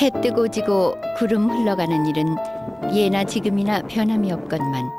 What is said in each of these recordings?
해 뜨고 지고 구름 흘러가는 일은 예나 지금이나 변함이 없건만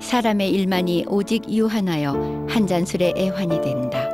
사람의 일만이 오직 유한하여 한 잔술의 애환이 된다.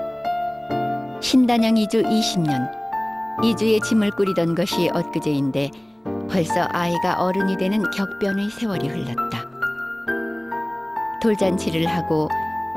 신단양 이주 20년 이주에 짐을 꾸리던 것이 엊그제인데 벌써 아이가 어른이 되는 격변의 세월이 흘렀다. 돌잔치를 하고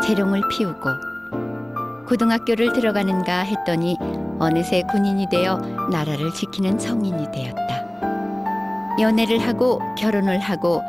재롱을 피우고 고등학교를 들어가는가 했더니 어느새 군인이 되어 나라를 지키는 성인이 되었다. 연애를 하고 결혼을 하고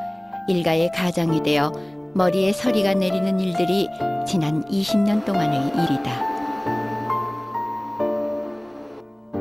일가의 가장이 되어 머리에 서리가 내리는 일들이 지난 20년 동안의 일이다.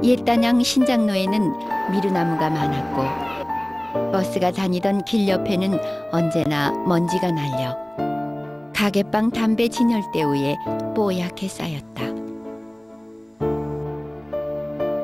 옛단양 신장로에는 미루나무가 많았고 버스가 다니던 길 옆에는 언제나 먼지가 날려 가게방 담배 진열대 위에 뽀얗게 쌓였다.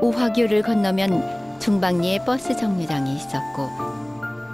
우화교를 건너면 중방리에 버스 정류장이 있었고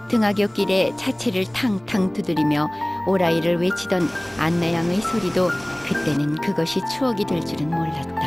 등하굣길에 차체를 탕탕 두드리며 오라이를 외치던 안내양의 소리도 그때는 그것이 추억이 될 줄은 몰랐다.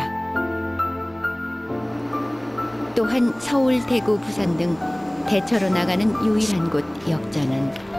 또한 서울, 대구, 부산 등 대처로 나가는 유일한 곳 역전은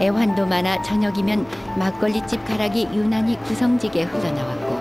애환도 많아 저녁이면 막걸리집 가락이 유난히 구성지게 흘러나왔고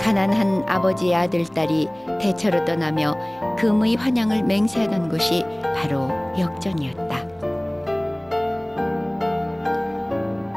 가난한 아버지의 아들 딸이 대처로 떠나며 금의 환양을 맹세하던 곳이 바로 역전이었다.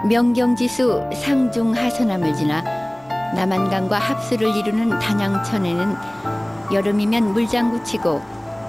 명경지수 상중 하서남을 지나 남한강과 합수를 이루는 단양천에는 여름이면 물장구 치고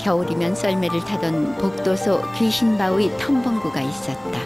겨울이면 썰매를 타던 복도소 귀신바위 텀벙구가 있었다.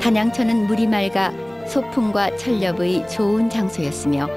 단양천은 물이 맑아 소풍과 철렵의 좋은 장소였으며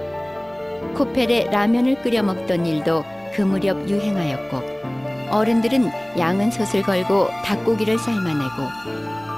코펠에 라면을 끓여 먹던 일도 그 무렵 유행하였고 어른들은 양은 솥을 걸고 닭고기를 삶아내고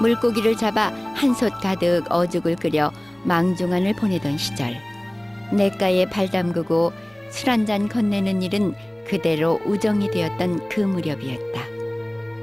물고기를 잡아 한 솥 가득 어죽을 끓여 망중안을 보내던 시절 냇가에 발 담그고 술 한 잔 건네는 일은 그대로 우정이 되었던 그 무렵이었다.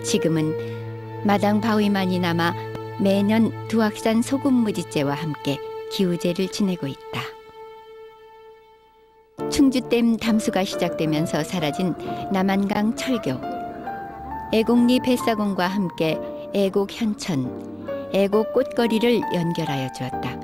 지금은 마당 바위만이 남아 매년 두악산 소금 무지제와 함께 기우제를 지내고 있다. 충주댐 담수가 시작되면서 사라진 남한강 철교, 애곡리 뱃사공과 함께 애곡 현천, 애곡 꽃거리를 연결하여 주었다.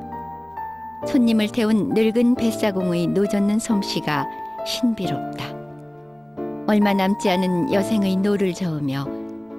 손님을 태운 늙은 뱃사공의 노젓는 솜씨가 신비롭다. 얼마 남지 않은 여생의 노를 저으며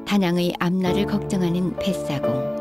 단양의 앞날을 걱정하는 뱃사공.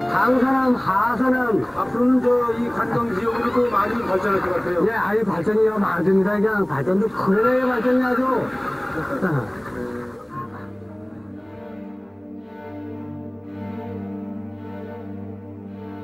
상선암, 하선암, 앞으로는 저이 관광 지역으로도 많이 발전할 것 같아요. 예, 아예 발전이요, 많습니다. 그냥 발전도 큰애 발전이 아주.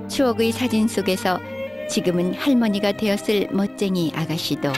추억의 사진 속에서 지금은 할머니가 되었을 멋쟁이 아가씨도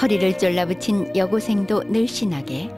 허리를 졸라붙인 여고생도 늘씬하게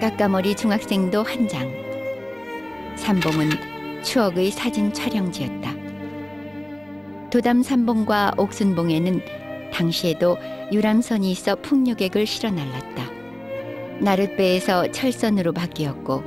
까까머리 중학생도 한 장. 삼봉은 추억의 사진 촬영지였다. 도담 삼봉과 옥순봉에는 당시에도 유람선이 있어 풍류객을 실어 날랐다. 나룻배에서 철선으로 바뀌었고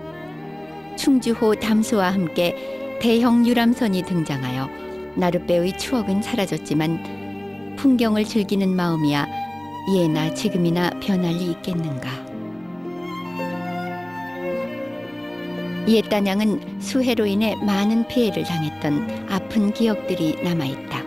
충주호 담수와 함께 대형 유람선이 등장하여 나룻배의 추억은 사라졌지만 풍경을 즐기는 마음이야 예나 지금이나 변할 리 있겠는가. 옛단양은 수해로 인해 많은 피해를 당했던 아픈 기억들이 남아있다.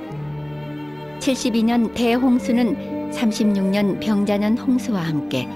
72년 대홍수는 36년 병자년 홍수와 함께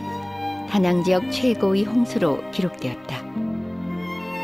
단양 지역 최고의 홍수로 기록되었다.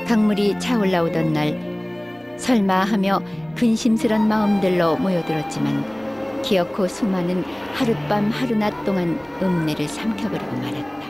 강물이 차올라오던 날 설마 하며 근심스런 마음들로 모여들었지만 기어코 수많은 하룻밤 하루낮 동안 음내를 삼켜버리고 말았다.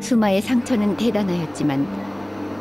수마의 상처는 대단하였지만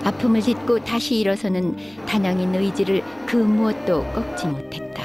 아픔을 딛고 다시 일어서는 단양인 의지를 그 무엇도 꺾지 못했다.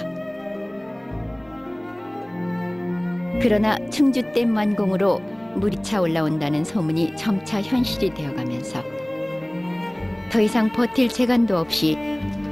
그러나 충주댐 완공으로 물이 차 올라온다는 소문이 점차 현실이 되어가면서 더 이상 버틸 재간도 없이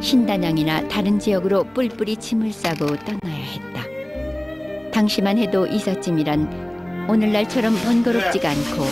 신단양이나 다른 지역으로 뿔뿔이 짐을 싸고 떠나야 했다. 당시만 해도 이삿짐이란 오늘날처럼 번거롭지가 않고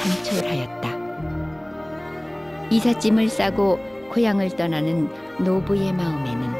단촐하였다. 이삿짐을 싸고 고향을 떠나는 노부의 마음에는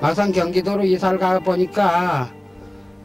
마산 경기도로 이사를 가 보니까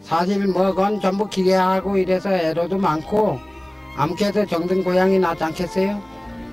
사실 뭐 건 전부 기계하고 이래서 애로도 많고 아무래도 정든 고향이 낫지 않겠어요?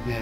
네.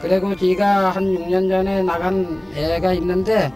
그리고 제가 한 6년 전에 나간 애가 있는데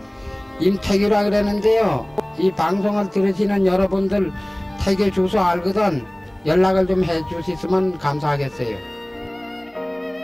임태규라 그러는데요. 이 방송을 들으시는 여러분들 태교 주소 알거든 연락을 좀 해주셨으면 감사하겠어요.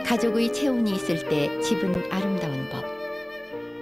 가족의 체온이 있을 때 집은 아름다운 법.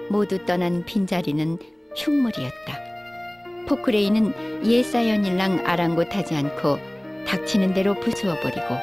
모두 떠난 빈자리는 흉물이었다. 포크레인은 옛 사연일랑 아랑곳하지 않고 닥치는 대로 부수어버리고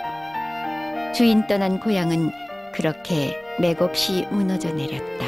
주인 떠난 고향은 그렇게 맥없이 무너져 내렸다.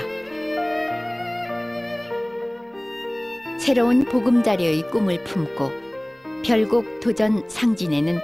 새로운 보금자리의 꿈을 품고 별곡 도전 상진에는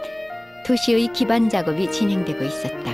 도시의 기반 작업이 진행되고 있었다.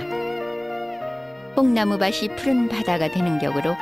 뽕나무밭이 푸른 바다가 되는 격으로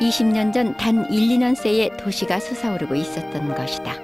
20년 전 단 1, 2년 새에 도시가 솟아오르고 있었던 것이다.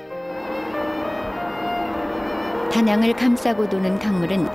단양을 감싸고 도는 강물은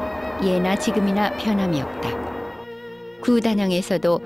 예나 지금이나 변함이 없다. 구단양에서도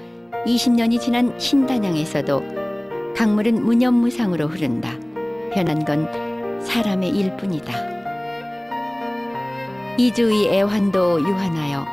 20년이 지난 신단양에서도 강물은 무념무상으로 흐른다. 변한 건 사람의 일뿐이다. 이주의 애환도 유한하여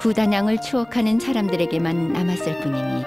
구단양을 추억하는 사람들에게만 남았을 뿐이니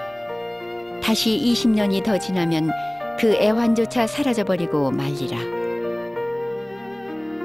다시 20년이 더 지나면 그 애환조차 사라져버리고 말리라.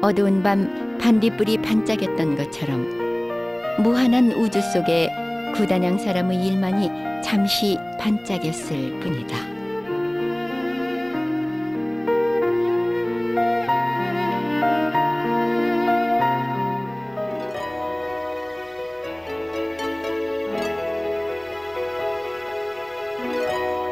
어두운 밤 반딧불이 반짝였던 것처럼 무한한 우주 속에 구단양 사람의 일만이 잠시 반짝였을 뿐이다.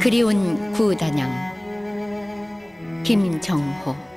그리운 구단양 김정호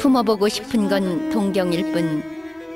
품어보고 싶은 건 동경일 뿐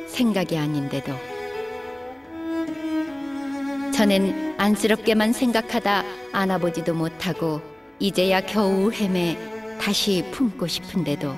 생각이 아닌데도 전엔 안쓰럽게만 생각하다 안아보지도 못하고 이제야 겨우 헤매 다시 품고 싶은데도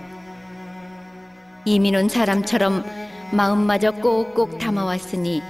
이민 온 사람처럼 마음마저 꼭꼭 담아왔으니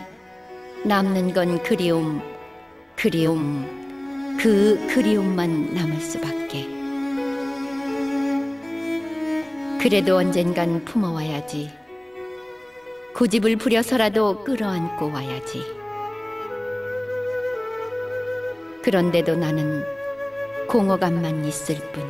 남는 건 그리움, 그리움, 그 그리움만 남을 수밖에. 그래도 언젠간 품어와야지. 고집을 부려서라도 끌어안고 와야지. 그런데도 나는 공허감만 있을 뿐.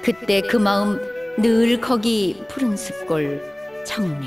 그때 그 마음 늘 거기 푸른 숲골 청랭.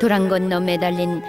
도랑 건너 매달린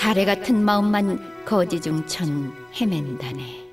다래 같은 마음만 거지중천 헤맨다네.